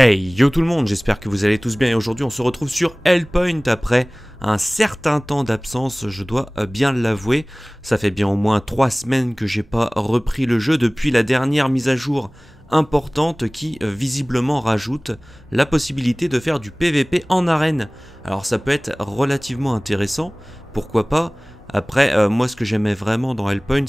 Hey yo tout le monde, j'espère que vous allez tous bien et aujourd'hui on se retrouve sur Hellpoint après un certain temps d'absence, je dois euh, bien l'avouer. Ça fait bien au moins 3 semaines que j'ai pas repris le jeu depuis la dernière mise à jour importante qui euh, visiblement rajoute la possibilité de faire du PVP en arène. Alors ça peut être relativement intéressant, pourquoi pas. Après, euh, moi ce que j'aimais vraiment dans Hellpoint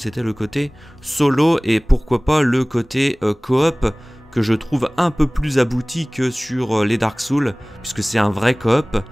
c'était le côté solo et pourquoi pas le côté coop que je trouve un peu plus abouti que sur euh, les Dark Souls, puisque c'est un vrai coop.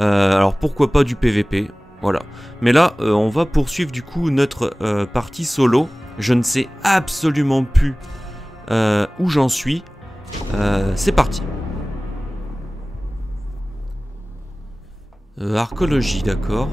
Euh, alors pourquoi pas du PVP, voilà. Mais là, euh, on va poursuivre du coup notre partie solo. Je ne sais absolument plus où j'en suis. c'est parti. archéologie, d'accord.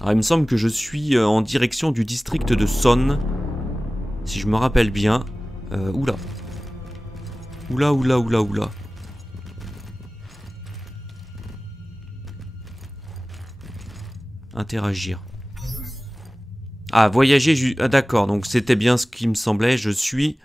Alors il me semble que je suis en direction du district de Son. Si je me rappelle bien. Euh, oula. Oula, oula, oula, oula. Interagir. Ah, voyager... Ah, d'accord, donc c'était bien ce qui me semblait. Je suis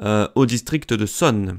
euh, au district de Son.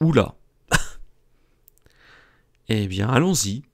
Oula. eh bien, allons-y.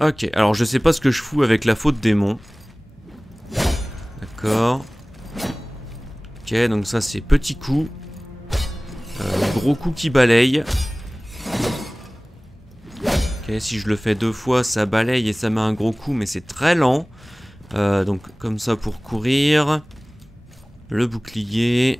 Ok, alors je sais pas ce que je fous avec la faute démon. D'accord. Ok, donc ça c'est petit coup. Euh, gros coup qui balaye. Ok, si je le fais deux fois, ça balaye et ça met un gros coup, mais c'est très lent. Euh, donc comme ça pour courir. Le bouclier.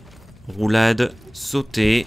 Roulade. Sauter.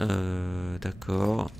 Euh, D'accord.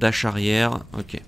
Dash arrière, ok.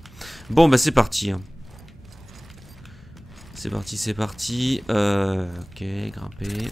Bon, bah c'est parti. Hein. C'est parti, c'est parti. Euh, ok, grimper.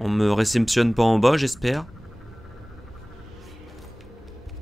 On me réceptionne pas en bas, j'espère.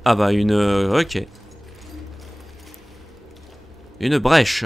Ah bah une... Euh, ok. Une brèche.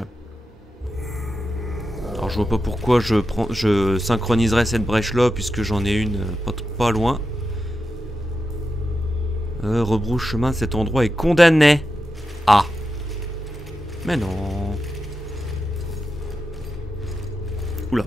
Alors je vois pas pourquoi je, prends, je synchroniserais cette brèche là puisque j'en ai une pas, pas loin. Euh, rebrouche chemin, cet endroit est condamné. Ah. Mais non. Oula.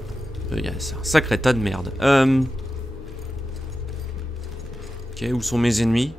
Euh, c'est un sacré tas de merde. Euh... Ok, où sont mes ennemis?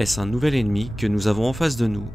Est-ce un nouvel ennemi que nous avons en face de nous?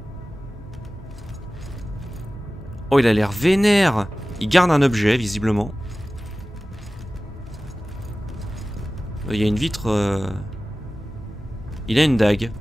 Oh, il a l'air vénère Il garde un objet, visiblement. Il y a une vitre... Euh, il a une dague.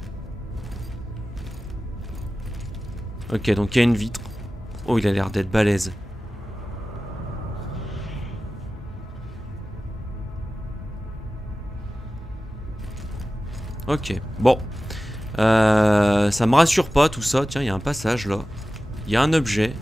Ok, donc il y a une vitre. Oh, il a l'air d'être balèze. Ok, bon. Euh, ça me rassure pas tout ça. Tiens, il y a un passage là. Il y a un objet.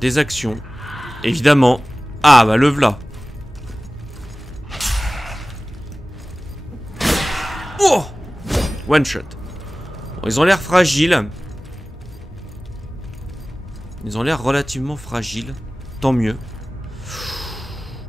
Des actions. Évidemment. Ah bah le v'là. Oh One shot. Ils ont l'air fragiles. Ils ont l'air relativement fragiles. Tant mieux.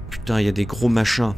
Putain, il y a des gros machins.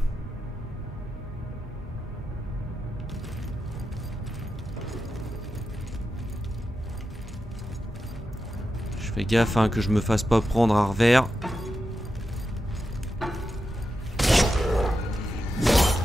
Fais gaffe que je me fasse pas prendre à revers.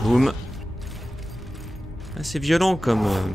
Boum. Ah, c'est violent comme... Euh,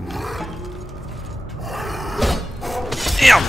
Merde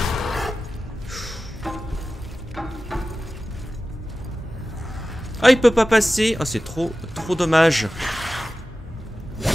Ah, il peut pas passer. Ah, c'est trop, trop dommage. Ta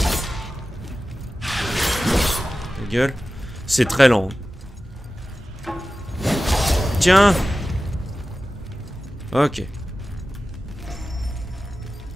gueule. C'est très lent. Tiens Ok.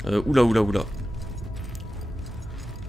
Euh, oula, oula, oula.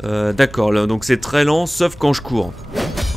Euh, d'accord, là, donc c'est très lent, sauf quand je cours.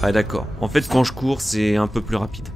Ouais, d'accord. En fait, quand je cours, c'est un peu plus rapide.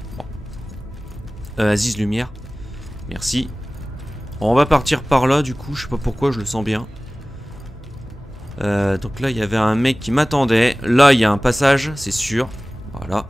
Euh, Aziz Lumière. Merci. on va partir par là, du coup. Je sais pas pourquoi, je le sens bien. Donc là, il y avait un mec qui m'attendait. Là, il y a un passage, c'est sûr. Voilà.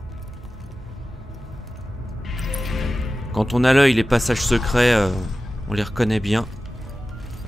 Quand on a l'œil, les passages secrets, euh, on les reconnaît bien.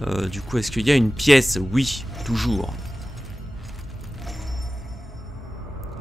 Euh, du coup, est-ce qu'il y a une pièce? Oui, toujours.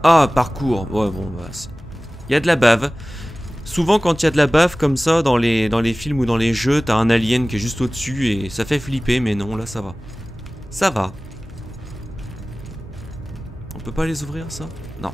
Ah, parcours. Ouais, bon, bah, il y a de la bave. Souvent, quand il y a de la bave comme ça, dans les, dans les films ou dans les jeux, t'as un alien qui est juste au-dessus et ça fait flipper, mais non, là, ça va. Ça va. On peut pas les ouvrir, ça? Non.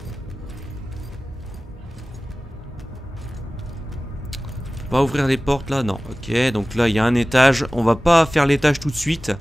Pas ouvrir les portes, là Non. Ok, donc là, il y a un étage. On va pas faire l'étage tout de suite.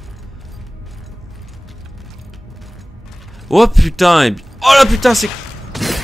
Oh, putain Oh là, putain, c'est...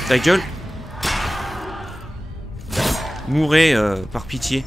Ta gueule Mourez euh, par pitié.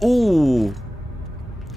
Oh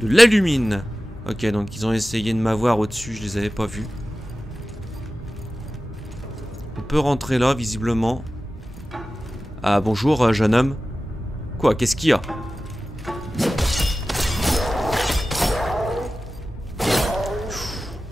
De l'alumine. Ok, donc ils ont essayé de m'avoir au-dessus, je les avais pas vus. On peut rentrer là, visiblement. Ah, bonjour, euh, jeune homme. Quoi Qu'est-ce qu'il y a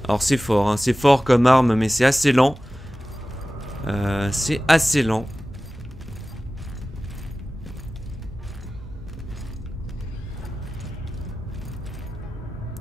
Alors c'est fort, hein. c'est fort comme arme, mais c'est assez lent. Euh, c'est assez lent.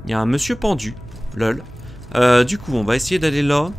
Il y a un monsieur pendu. Lol. Euh, du coup, on va essayer d'aller là.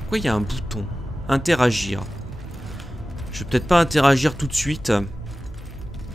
Pourquoi il y a un bouton? Interagir. Je vais peut-être pas interagir tout de suite.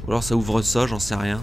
Ou alors ça ouvre ça, j'en sais rien.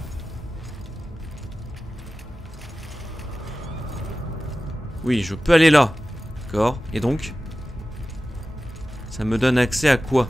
Oui, je peux aller là. D'accord. Et donc? Ça me donne accès à quoi?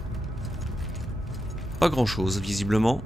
Pas grand chose, visiblement.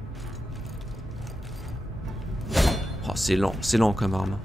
Oh, c'est lent, c'est lent comme arme.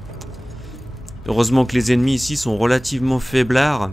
Heureusement que les ennemis ici sont relativement faiblards.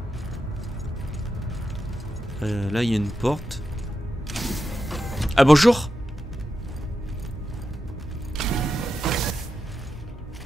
Euh, là, il y a une porte. Ah, bonjour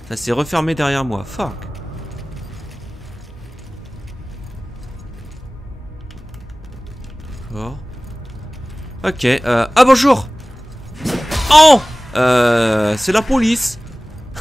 Ça s'est refermé derrière moi. Fuck. D'accord. Ok, euh... Ah bonjour Oh Euh... C'est la police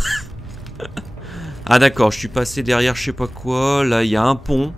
Ah d'accord, je suis passé derrière je sais pas quoi. Là, il y a un pont.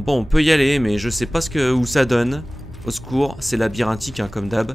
Bon, on peut y aller, mais je sais pas ce que, où ça donne. Au secours, c'est labyrinthique, hein, comme d'hab.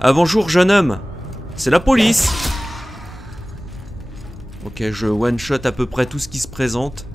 Ah bonjour, jeune homme C'est la police Ok, je one-shot à peu près tout ce qui se présente.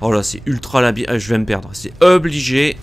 Oh là, c'est ultra labyrinthe. Ah, je vais me perdre. C'est obligé.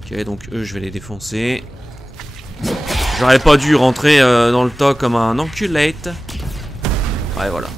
Ok, donc eux, je vais les défoncer. J'aurais pas dû rentrer euh, dans le tas comme un enculate. Ouais, voilà.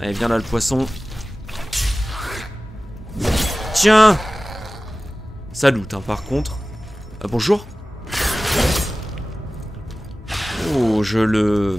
Allez, viens là, le poisson. Tiens Ça loot, hein, par contre. Ah, bonjour. Oh, je le...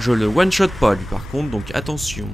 Je le one-shot pas, lui, par contre, donc attention.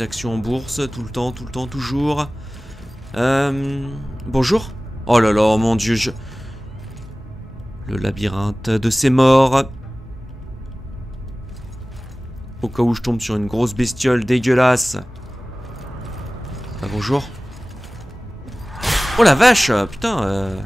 actions en bourse, tout le temps, tout le temps, toujours. Euh, bonjour Oh là là, mon dieu, je... Le labyrinthe de ces morts. Au cas où je tombe sur une grosse bestiole dégueulasse. Ah, bonjour. Oh la vache Putain euh...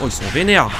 Oh, ils sont vénères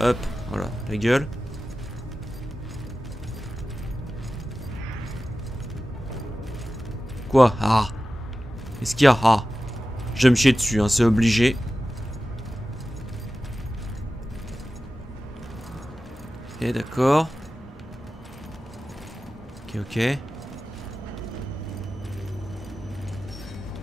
Hop, voilà, la gueule. Quoi? Ah Qu'est-ce qu'il y a? Ah Je vais me chier dessus, hein, c'est obligé. Ok, d'accord. Ok.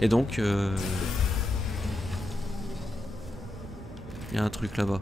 Et donc... Euh... Il y a un truc là-bas.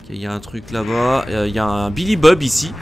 Ok, il y a un truc là-bas. Euh, il y a un Billy Bob ici.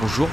Bonjour.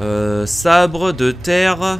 Euh, sabre de terre.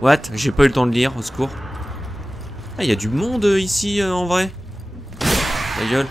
What? J'ai pas eu le temps de lire, au secours. Ah, il y a du monde euh, ici, euh, en vrai. Ta gueule.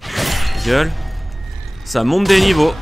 Ta Ça monte des niveaux.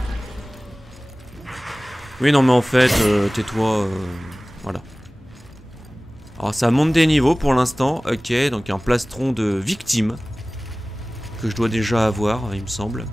Oui, non, mais en fait, tais-toi. voilà. Alors, ça monte des niveaux pour l'instant. Ok, donc un plastron de victime. Que je dois déjà avoir, il me semble.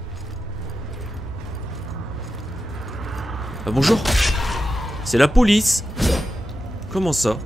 Euh, bonjour. C'est la police. Comment ça?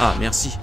Ah, merci.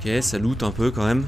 Ok, ça loot un peu quand même.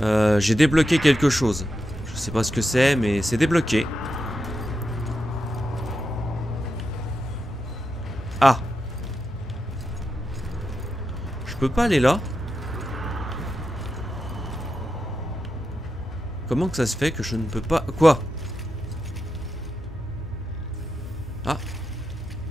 Euh, J'ai débloqué quelque chose. Je sais pas ce que c'est, mais c'est débloqué. Ah Je peux pas aller là Comment que ça se fait que je ne peux pas... Quoi? Ah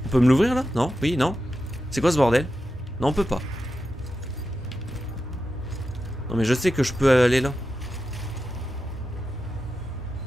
On peut me l'ouvrir là? Non? Oui Non? C'est quoi ce bordel? Non on peut pas. Mais je sais que je peux aller là.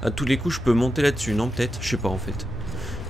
À tous les coups je peux monter là-dessus, non peut-être? Je sais pas en fait.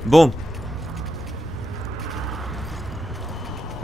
Bon.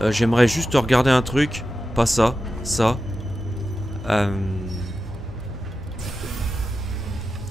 Euh, J'aimerais juste regarder un truc. Pas ça. Ça. Euh...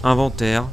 Inventaire.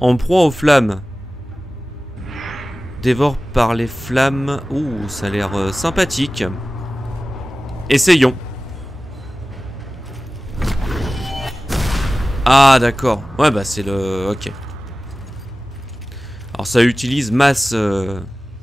En proie aux flammes. Dévore par les flammes. Ouh, ça a l'air euh, sympathique. Essayons. Ah, d'accord. Ouais, bah c'est le... Ok. Alors ça utilise masse... Euh,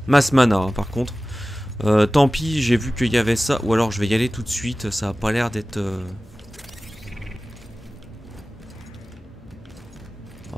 masse mana, hein, par contre. Euh, tant pis, j'ai vu qu'il y avait ça. Ou alors je vais y aller tout de suite. Ça a pas l'air d'être... Euh,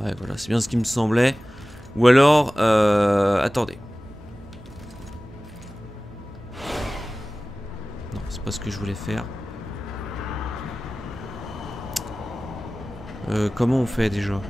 ouais, voilà, c'est bien ce qui me semblait. Ou alors... Attendez. Pas ce que je voulais faire. Euh, comment on fait déjà?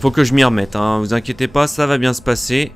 Faut que je m'y remette, hein. vous inquiétez pas, ça va bien se passer.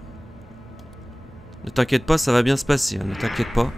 Ne t'inquiète pas, ça va bien se passer, hein. ne t'inquiète pas.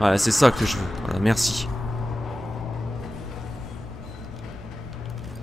Voilà, c'est ça que je veux. Voilà, merci.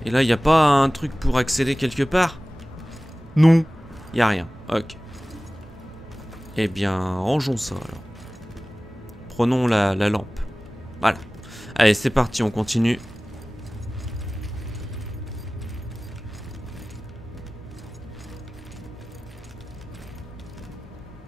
Et là, il n'y a pas un truc pour accéder quelque part? Non. A rien. Ok. Eh bien, rangeons ça alors. Prenons la, lampe. Voilà. Allez, c'est parti, on continue.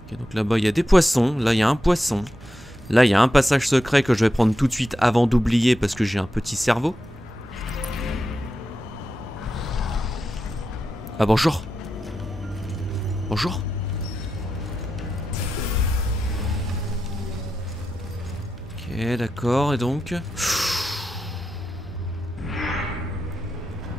Ok, donc là-bas, il y a des poissons. Là, il y a un poisson. Là, il y a un passage secret que je vais prendre tout de suite avant d'oublier parce que j'ai un petit cerveau. Ah bonjour Bonjour. Ok, d'accord, et donc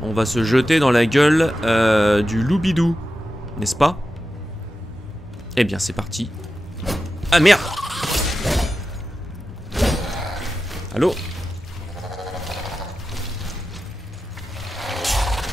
On va se jeter dans la gueule euh, du loubidou, n'est-ce pas? Eh bien, c'est parti. Ah merde Allô?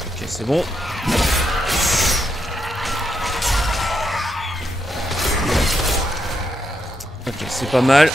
Ok, c'est bon. Ok, c'est pas mal.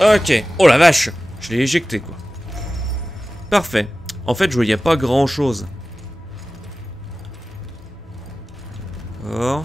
Ok. Oh la vache Je l'ai éjecté, quoi. Parfait. En fait, je voyais pas grand-chose. D'accord.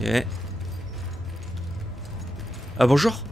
Ok. Ah, bonjour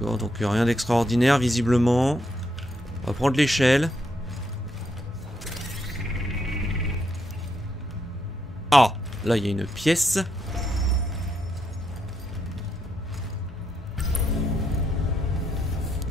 D'accord, donc rien d'extraordinaire, visiblement. On va prendre l'échelle. Là, il y a une pièce.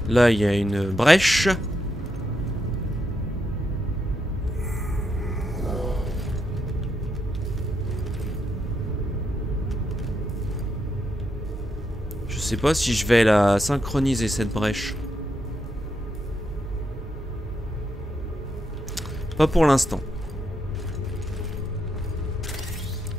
Là, il y a une brèche. Je sais pas si je vais la synchroniser, cette brèche. Pas pour l'instant.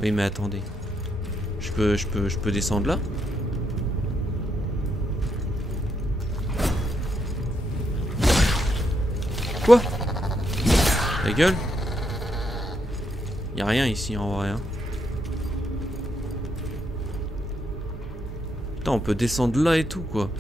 Oui, mais attendez. Je peux, je peux, je peux descendre là? Quoi? La gueule? Y'a rien ici en vrai. Hein. Putain, on peut descendre là et tout quoi.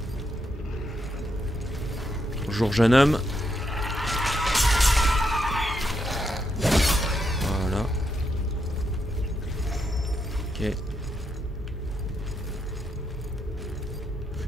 Bonjour jeune homme.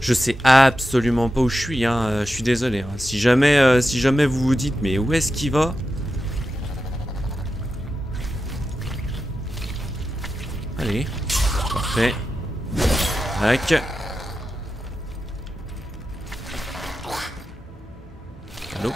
Je sais absolument pas où je suis, hein. Euh, je suis désolé. Hein. Si, jamais, euh, si jamais vous vous dites, mais où est-ce qu'il va? Allez. Parfait. Tac. Allô?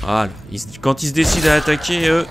Voilà. quand ils se décident à attaquer, eux...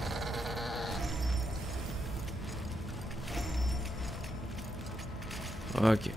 Ok.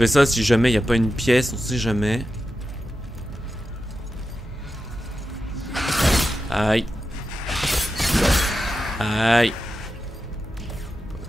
Fais ça si jamais il n'y a pas une pièce, on sait jamais. Aïe. Aïe.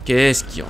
Qu'est-ce qu'il y a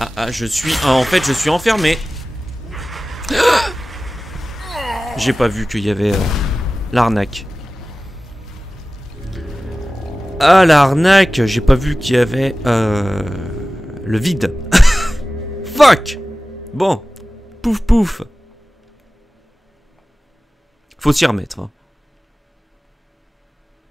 Ah, ah, je suis... En fait, je suis enfermé. J'ai pas vu qu'il y avait euh, l'arnaque. Ah, l'arnaque J'ai pas vu qu'il y avait euh, le vide. Fuck Bon. Pouf pouf. Faut s'y remettre. Hein.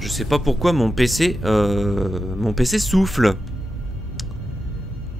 Je sais pas pourquoi mon PC, euh, mon PC souffle.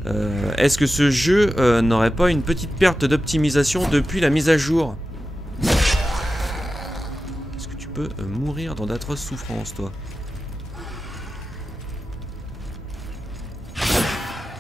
Euh, est-ce que ce jeu euh, n'aurait pas une petite perte d'optimisation depuis la mise à jour? Peux euh, mourir dans d'atroces souffrances, toi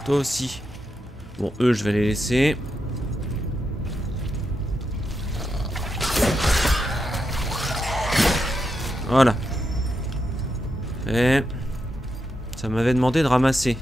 Toi aussi. Bon, eux, je vais les laisser. Voilà. Et... Ça m'avait demandé de ramasser.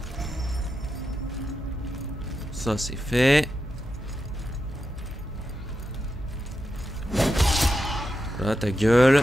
Ça, c'est fait. Voilà, ta gueule.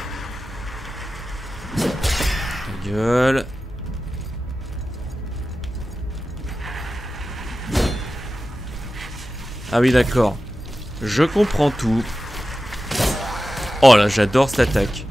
Ah oui, d'accord. Je comprends tout. Oh là, j'adore cette attaque.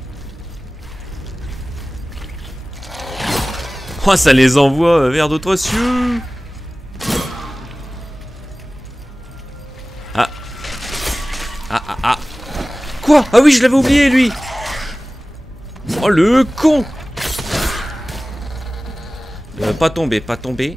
Oh, ça les envoie vers d'autres cieux. Quoi? Ah oui, je l'avais oublié, lui Oh, le con euh, Pas tomber, pas tomber.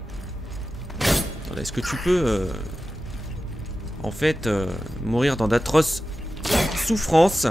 Est-ce que tu peux... Euh, en fait, euh, mourir dans d'atroces souffrances?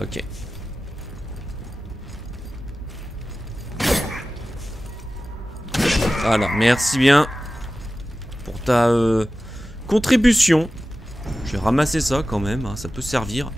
Ok. Voilà, merci bien pour ta euh, contribution. Je vais ramasser ça quand même, hein, ça peut servir.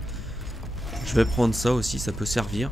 Je vais prendre ça aussi, ça peut servir.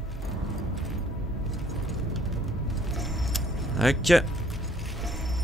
Tac.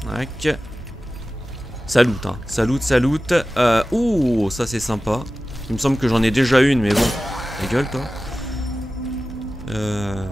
Tac. Salut, hein. Salut, salut. Euh, ouh, ça c'est sympa. Il me semble que j'en ai déjà une, mais bon. Ta gueule, toi. Euh...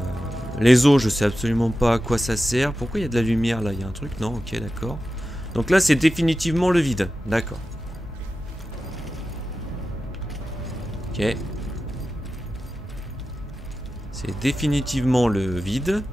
Les eaux, je sais absolument pas à quoi ça sert. Pourquoi il y a de la lumière là? Il y a un truc? Non, ok, d'accord. Donc là, c'est définitivement le vide. D'accord. C'est définitivement le vide.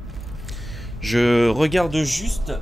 Je regarde juste...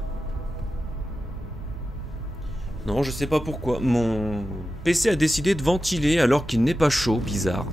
Non, je sais pas pourquoi. Mon PC a décidé de ventiler alors qu'il n'est pas chaud. Bizarre.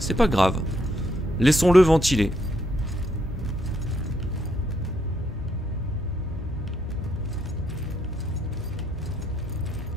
C'est pas grave. Laissons-le ventiler.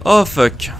Oh fuck.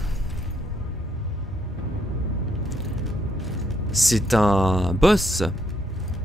C'est un boss.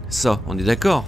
Ça, on est d'accord.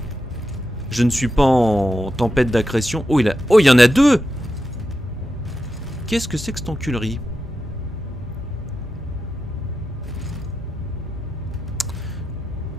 Je ne suis pas en tempête d'accrétion. Oh, il a... Oh, il y en a deux Qu'est-ce que c'est que cette enculerie?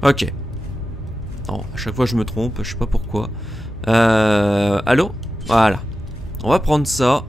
Ok. Non, à chaque fois je me trompe, je sais pas pourquoi. Euh... Allô? Voilà. On va prendre ça.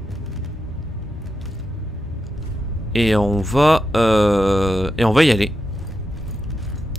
Et on va... Euh, et on va y aller.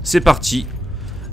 C'est parti.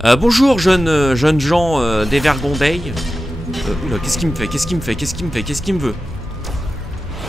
Euh, bonjour, jeunes euh, jeune gens euh, des Vergondeilles. qu'est-ce qu'il me fait Qu'est-ce qu'il me fait Qu'est-ce qu'il me fait Qu'est-ce qu'il me veut?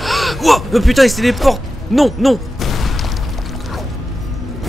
Oh, oh putain, il se téléporte Non, non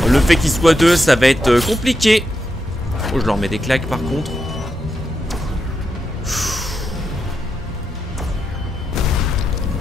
Le fait qu'il soit deux, ça va être compliqué. Oh, je leur mets des claques par contre.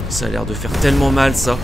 Ça a l'air de faire tellement mal, ça.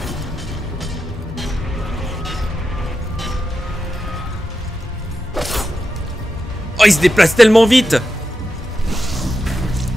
Oh, il se déplace tellement vite.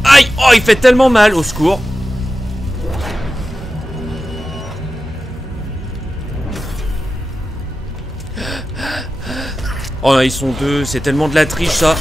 Aïe Oh, il fait tellement mal, au secours. Oh, ils sont deux, c'est tellement de la triche, ça.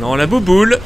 Non, la bouboule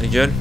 La gueule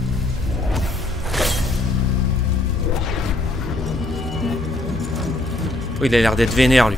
Oh, il a l'air d'être vénère, lui.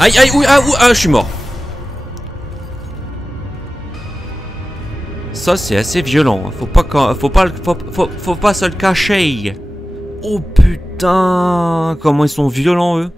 Aïe, aïe, oui, ah, ouh, ah, je suis mort. Ça, c'est assez violent. Hein. Faut pas, faut pas, faut, faut, faut pas se le cacher. Oh putain, comment ils sont violents, eux.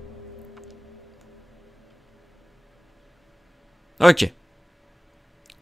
Ok.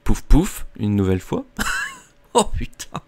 Pouf pouf, une nouvelle fois. oh putain.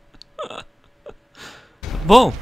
bon.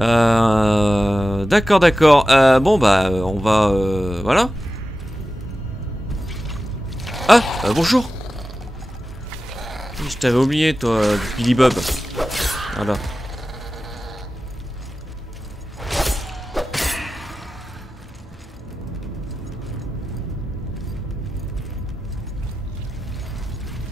Euh, d'accord, d'accord. Euh, bon, bah, on va... Euh, voilà. Ah, bonjour. Je t'avais oublié, toi, Billy Bob. Voilà.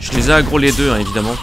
Je les ai aggro les deux, hein, évidemment.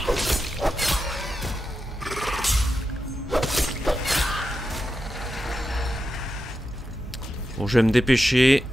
Bon, je vais me dépêcher.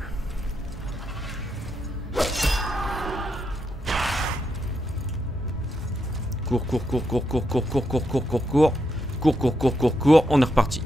Cours, cours, cours, cours, cours, cours, cours, cours, cours, cours, cours. Cours, cours, cours, cours, cours. On est reparti.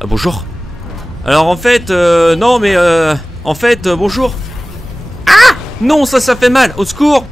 Ah, bonjour. Alors, en fait, euh, non, mais, euh, en fait, euh, bonjour. Non, ça, ça fait mal. Au secours.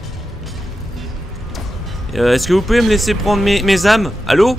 Euh, Est-ce que vous pouvez me laisser prendre mes, mes âmes? Allô?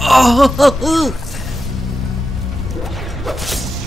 Oh,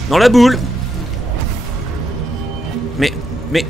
dans la boule. Mais, mais...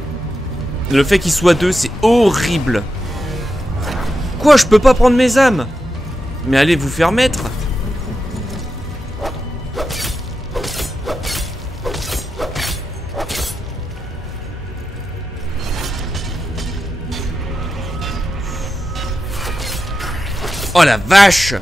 Le fait qu'il soit deux, c'est horrible. Quoi, je peux pas prendre mes âmes? Mais allez vous faire mettre Oh la vache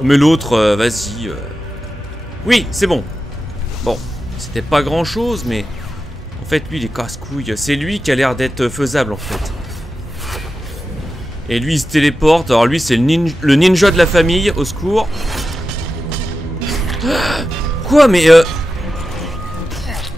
Mais l'autre, euh, vas-y... Euh, oui, c'est bon. Bon, c'était pas grand chose, mais... En fait, lui, il est casse-couille. C'est lui qui a l'air d'être faisable, en fait. Et lui, il se téléporte. Alors lui, c'est le, ninja de la famille. Au secours. Quoi, mais... Euh...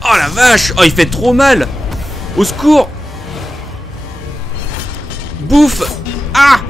Oh, la vache Oh, il fait trop mal Au secours Bouffe Ah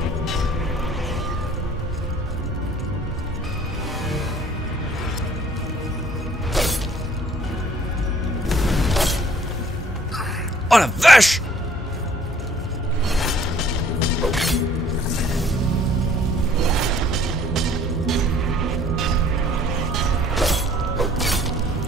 Oh la vache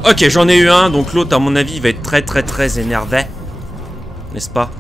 Ok, j'en ai eu un, donc l'autre, à mon avis, va être très très très énervé. N'est-ce pas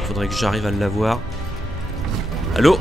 Il faudrait que j'arrive à l'avoir. Allô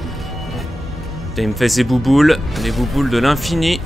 il me fait ses bouboules, les bouboules de l'infini.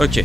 Ok.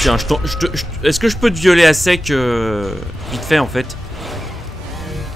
Tiens, je, est-ce que je peux te violer à sec euh, vite fait en fait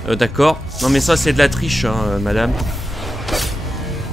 euh, D'accord. Non mais ça c'est de la triche, hein, euh, madame.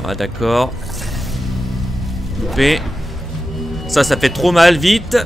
Ah d'accord. Loupé. Ça, fait trop mal, vite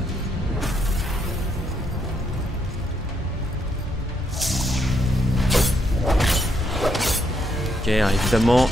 Ok, évidemment.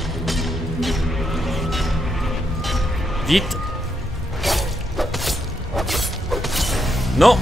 Vite Non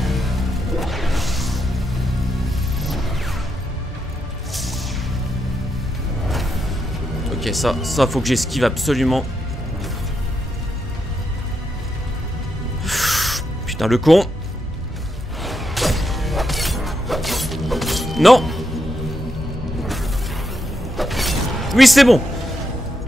Ok, ça, ça faut que j'esquive absolument. Putain, le con. Non Oui, c'est bon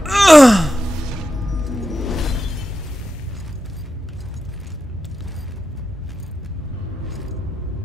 ah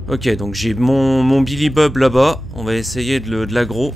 Ok, donc j'ai mon, mon Billy Bob là-bas. On va essayer de l'aggro.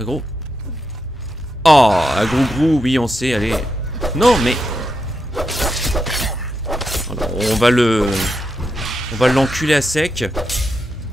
Agro Oh, agro grou, oui, on sait, allez. Non, mais... On va le... On va l'enculer à sec.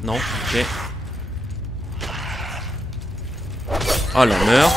Non, ok. Ah, là, meurt.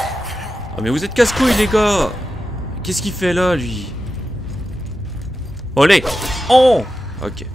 Ah, mais vous êtes casse-couilles, les gars Qu'est-ce qu'il fait là, lui? Olé Oh Ok.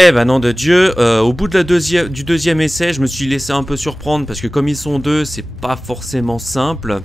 Eh ben non de Dieu, euh, au bout de la deuxième, du deuxième essai, je me suis laissé un peu surprendre parce que comme ils sont deux, c'est pas forcément simple.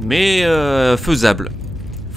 Mais euh, faisable.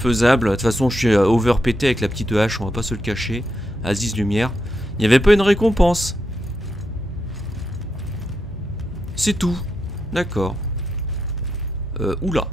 Faisable. De toute façon, je suis euh, overpété avec la petite hache, on va pas se le cacher. Aziz Lumière. Il n'y avait pas une récompense. C'est tout. D'accord. Euh, oula.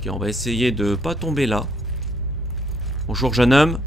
Ok, on va essayer de pas tomber là. Bonjour jeune homme.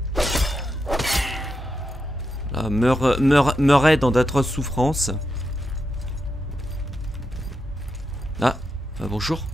Là, meur, meurait dans d'atroces souffrances. Ah, euh, bonjour.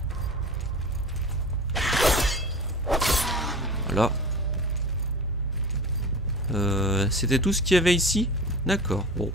Voilà. Euh, C'était tout ce qu'il y avait ici? D'accord, bon.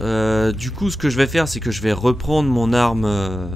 Euh, du coup, ce que je vais faire, c'est que je vais reprendre mon arme... Euh,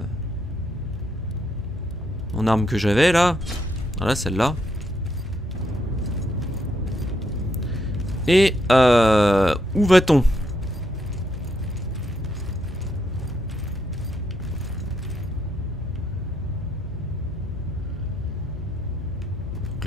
mon arme que j'avais, là. Voilà, celle-là. Et où va-t-on?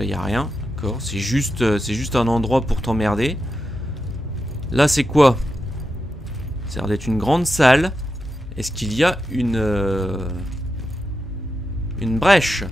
Là, il n'y a rien. D'accord. C'est juste, euh, juste un endroit pour t'emmerder. Là, c'est quoi? Ça a d'être une grande salle. Est-ce qu'il y a une... Euh, une brèche?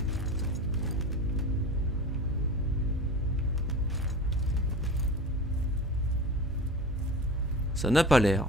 Ça n'a pas l'air.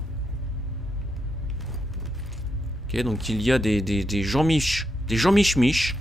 Ok, donc il y a des, des, des Jean-Mich. Des Jean-Mich-Mich.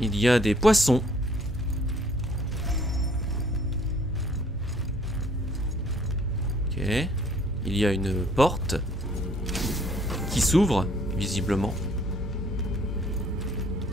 Il y a des poissons. Il y a une porte qui s'ouvre, visiblement.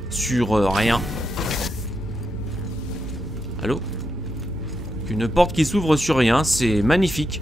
Sur euh, rien. Allô? Une porte qui s'ouvre sur rien, c'est magnifique.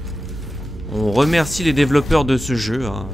On remercie les développeurs de ce jeu. Hein.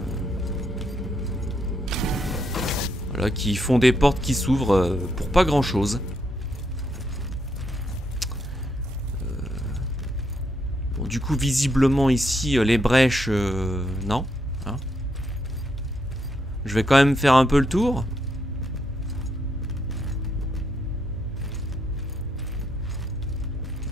Voilà, qui font des portes qui s'ouvrent euh, pour pas grand chose. Euh, bon, du visiblement ici, euh, les brèches, non. Hein. Je vais quand même faire un peu le tour.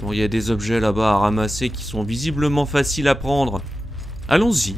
Bon, il y a des objets là-bas à ramasser qui sont visiblement faciles à prendre. Allons-y.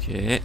Ok.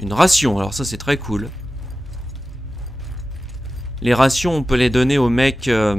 Une ration, alors ça c'est très cool. Les rations, on peut les donner au mec... Euh,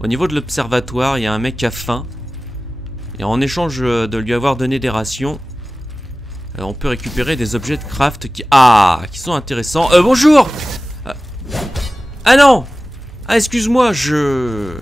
au niveau de l'observatoire, il y a un mec a faim. Et en échange euh, de lui avoir donné des rations, euh, on peut récupérer des objets de craft qui... Ah Qui sont intéressants. Euh, bonjour ah non Ah, excuse-moi, je...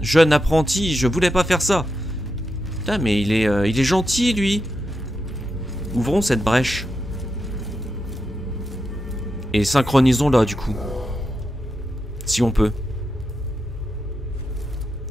Jeune apprenti, je voulais pas faire ça. Putain, mais il est, il est gentil, lui. Ouvrons cette brèche. Et synchronisons là, du coup. Si on peut.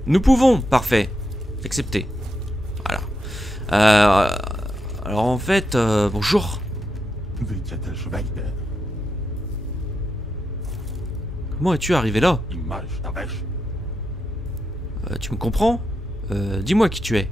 Nous pouvons, parfait. Accepté. Voilà. Euh, alors en fait, euh, bonjour. Comment es-tu arrivé là? Euh, Tu me comprends? Dis-moi qui tu es.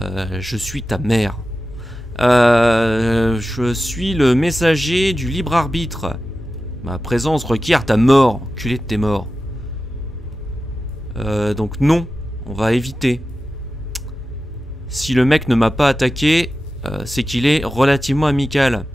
Je suis ta mère. je suis le messager du libre arbitre. Ma présence requiert ta mort, culé de tes morts. donc non, on va éviter. Si le mec ne m'a pas attaqué, c'est qu'il est relativement amical.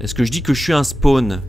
Est-ce que je dis que je suis un spawn?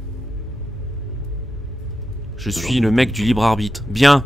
Je suis le mec du libre arbitre. Bien.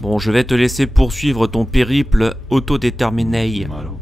Bon, je vais te laisser poursuivre ton périple autodéterminé. malo.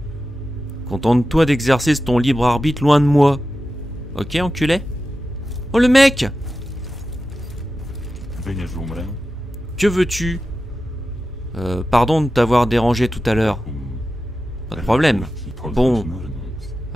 Contente-toi d'exercer ton libre arbitre loin de moi. Ok, enculé? Oh le mec umrę? Que veux-tu? Euh, Pardon de t'avoir dérangé tout à l'heure. Pas de problème. Bon.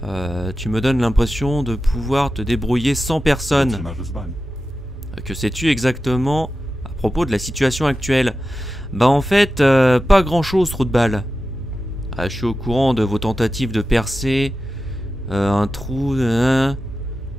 Euh, tu me donnes l'impression de pouvoir te débrouiller sans personne. Bani. Que sais-tu exactement? À propos de la situation actuelle Bah en fait, euh, pas grand-chose, trou de balle. Ah, je suis au courant de vos tentatives de percer euh, un trou, hein,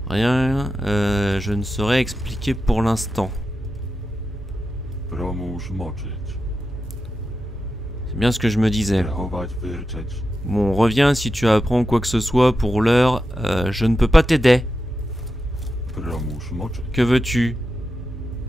rien. euh, je ne saurais expliquer pour l'instant. C'est bien ce que je me disais. Bon, reviens si tu apprends quoi que ce soit. Pour l'heure, je ne peux pas t'aider. Que veux-tu?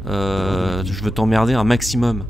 Euh, Je veux t'emmerder un maximum.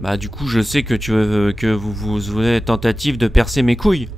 Bah du coup, je sais que tu veux que vous vous voulez tentative de percer mes couilles.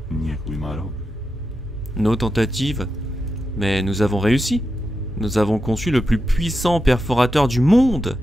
Nos tentatives. Mais nous avons réussi. Nous avons conçu le plus puissant perforateur du monde.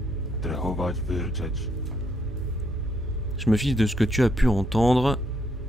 Je me fiche de ce que tu as pu entendre.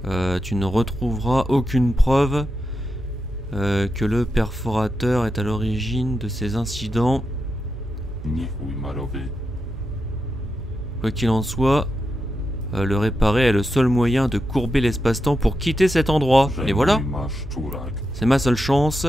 Euh, tu ne retrouveras aucune preuve euh, que le perforateur est à l'origine de ces incidents. Quoi qu'il en soit, euh, le réparer est le seul moyen de courber l'espace-temps pour quitter cet endroit. Et voilà, c'est ma seule chance.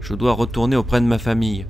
Je dois retourner auprès de ma famille.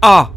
Ah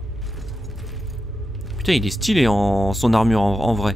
Putain, il est stylé en son armure en, en vrai.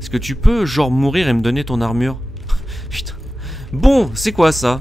Est-ce que tu peux, genre, mourir et me donner ton armure? Putain. Bon, c'est quoi ça?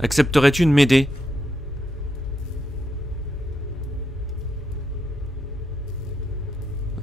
Accepterais-tu de m'aider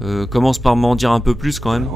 Euh, commence par m'en dire un peu plus quand même.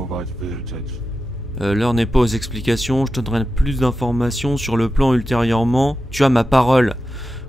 Euh, L'heure n'est pas aux explications, je te donnerai plus d'informations sur le plan ultérieurement. Tu as ma parole.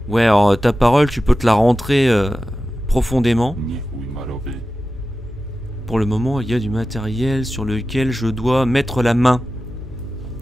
Ouais, alors ta parole, tu peux te la rentrer euh, profondément. Pour le moment, il y a du matériel sur lequel je dois mettre la main.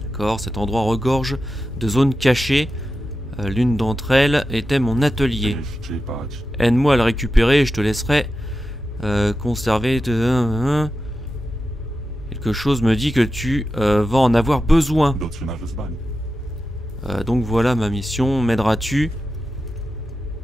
D'accord, cet endroit regorge de zones cachées. Euh, L'une d'entre elles était mon atelier. Aide-moi à le récupérer et je te laisserai euh, conserver. de- Quelque chose me dit que tu euh, vas en avoir besoin. Donc voilà ma mission. M'aideras-tu?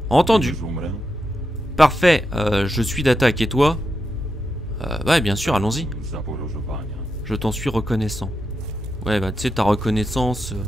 Entendu. Parfait. Je suis d'attaque et toi? Euh, Ouais, bien sûr, allons-y. Je t'en suis reconnaissant. Ouais, bah tu sais, ta reconnaissance. euh.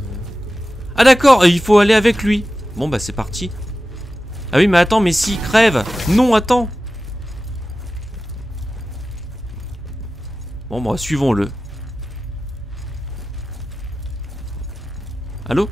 Ah d'accord, il faut aller avec lui. Bon, bah c'est parti. Ah oui, mais attends, mais s'il crève Non, attends Bon, bah suivons-le. Allô?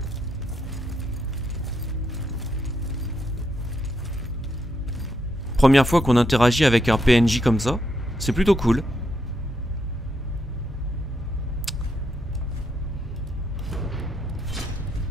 Première fois qu'on interagit avec un PNJ comme ça? C'est plutôt cool.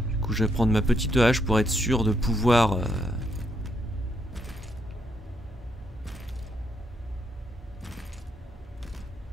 Du coup, je vais prendre ma petite hache pour être sûr de pouvoir... euh,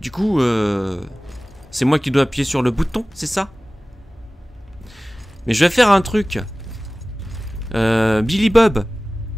Du coup, euh, c'est moi qui dois appuyer sur le bouton, c'est ça? Mais je vais faire un truc. Euh, Billy Bob,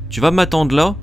tu vas m'attendre là.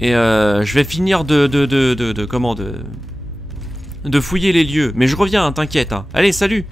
Et euh, je vais finir de, de, de, de, comment de, de fouiller les lieux. Mais je reviens, hein, t'inquiète. hein. Allez, salut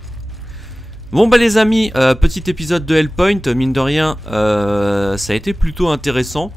Bon bah les amis, euh, petit épisode de Hellpoint, mine de rien, euh, ça a été plutôt intéressant.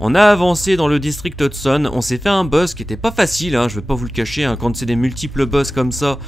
On a avancé dans le district Hudson, on s'est fait un boss qui était pas facile, hein, je vais pas vous le cacher, hein, quand c'est des multiples boss comme ça,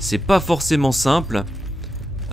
c'est pas forcément simple.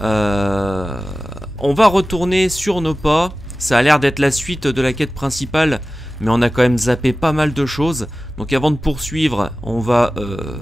On va retourner sur nos pas, ça a l'air d'être la suite de la quête principale, mais on a quand même zappé pas mal de choses. Donc avant de poursuivre, on va, euh,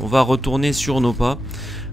retourner sur nos pas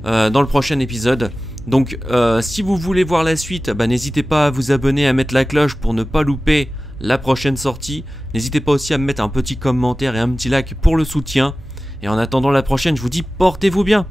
euh, dans le prochain épisode. Donc euh, si vous voulez voir la suite, bah, n'hésitez pas à vous abonner, à mettre la cloche pour ne pas louper la prochaine sortie. N'hésitez pas aussi à me mettre un petit commentaire et un petit like pour le soutien. Et en attendant la prochaine, je vous dis portez-vous bien.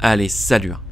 Allez, salut. hein.